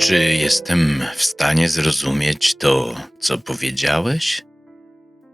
Czy jestem w stanie zrozumieć to, co powiedziałeś?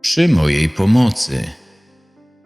Przy mojej pomocy.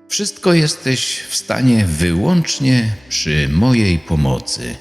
Wszystko jesteś w stanie wyłącznie przy mojej pomocy.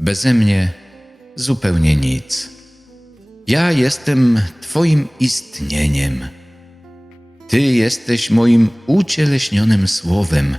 Beze mnie zupełnie nic. Ja jestem Twoim istnieniem. Ty jesteś moim ucieleśnionym słowem,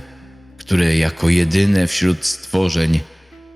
które jako jedyne wśród stworzeń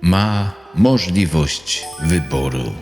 ma możliwość wyboru.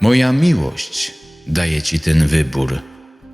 Moja miłość daje Ci ten wybór,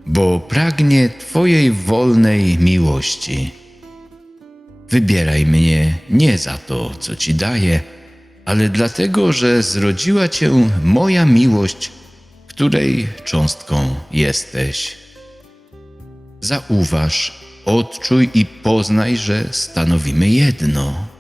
bo pragnie Twojej wolnej miłości. Wybieraj mnie nie za to, co Ci daję, ale dlatego, że zrodziła Cię moja miłość, której cząstką jesteś. Zauważ, odczuj i poznaj, że stanowimy jedno.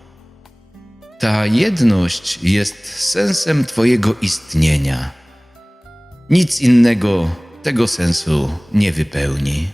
Ta jedność jest sensem Twojego istnienia. Nic innego tego sensu nie wypełni.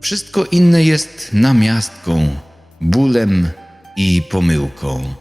Wszystko inne jest namiastką, bólem i pomyłką.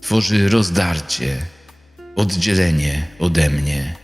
Tworzy rozdarcie, oddzielenie ode mnie.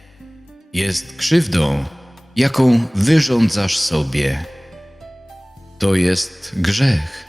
Jest krzywdą, jaką wyrządzasz sobie. To jest grzech,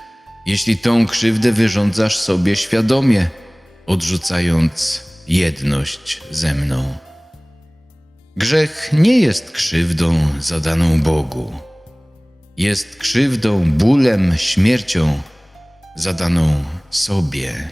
jeśli tą krzywdę wyrządzasz sobie świadomie, odrzucając jedność ze mną. Grzech nie jest krzywdą zadaną Bogu. Jest krzywdą, bólem, śmiercią zadaną sobie.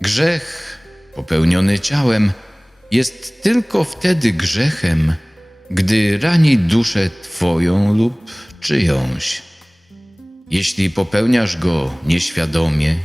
Grzech popełniony ciałem jest tylko wtedy grzechem, gdy rani duszę Twoją lub czyjąś. Jeśli popełniasz go nieświadomie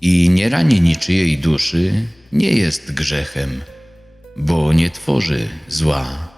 i nie rani niczyjej duszy, nie jest grzechem, bo nie tworzy zła.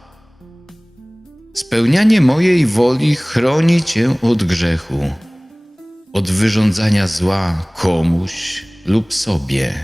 Spełnianie mojej woli chroni cię od grzechu, od wyrządzania zła komuś lub sobie.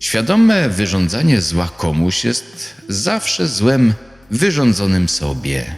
Świadome wyrządzanie zła komuś jest zawsze złem wyrządzonym sobie.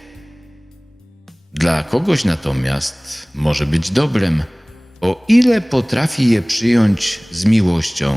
Dla kogoś natomiast może być dobrem, o ile potrafi je przyjąć z miłością,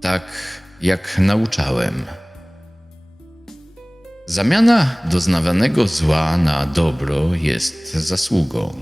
tak jak nauczałem. Zamiana doznawanego zła na dobro jest zasługą.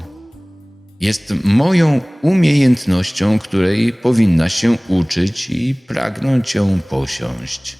Jest moją umiejętnością, której powinna się uczyć i pragnąć ją posiąść.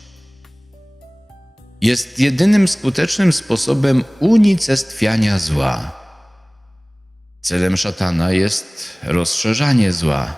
Jest jedynym skutecznym sposobem unicestwiania zła. Celem szatana jest rozszerzanie zła.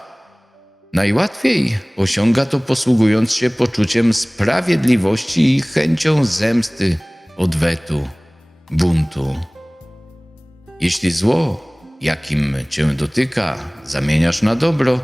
Najłatwiej osiąga to posługując się poczuciem sprawiedliwości i chęcią zemsty, odwetu, buntu. Jeśli zło, jakim cię dotyka, zamieniasz na dobro,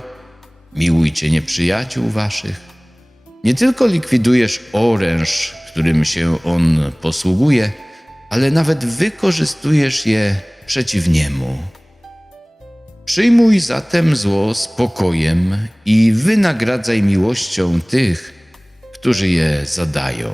miłujcie nieprzyjaciół waszych. Nie tylko likwidujesz oręż, którym się on posługuje, ale nawet wykorzystujesz je przeciw niemu. Przyjmuj zatem zło spokojem i wynagradzaj miłością tych, którzy je zadają.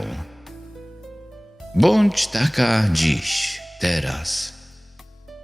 Bądź taka dziś, teraz.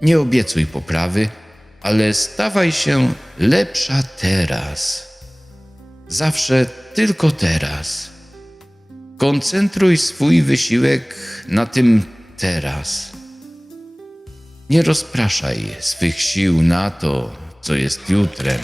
Nie obiecuj poprawy, ale stawaj się lepsza teraz. Zawsze tylko teraz. Koncentruj swój wysiłek na tym teraz. Nie rozpraszaj swych sił na to, co jest jutrem,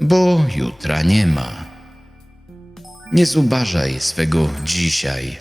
bo jutra nie ma. Nie zubażaj swego dzisiaj,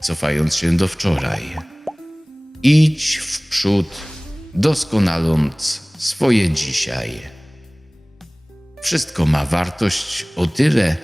cofając się do wczoraj. Idź w przód, doskonaląc swoje dzisiaj. Wszystko ma wartość o tyle,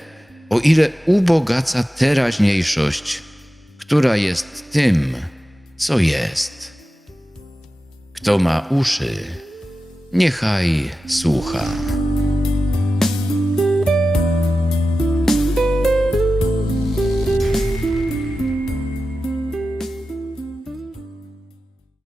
o ile ubogaca teraźniejszość, która jest tym, co jest. Kto ma uszy, niechaj słucha.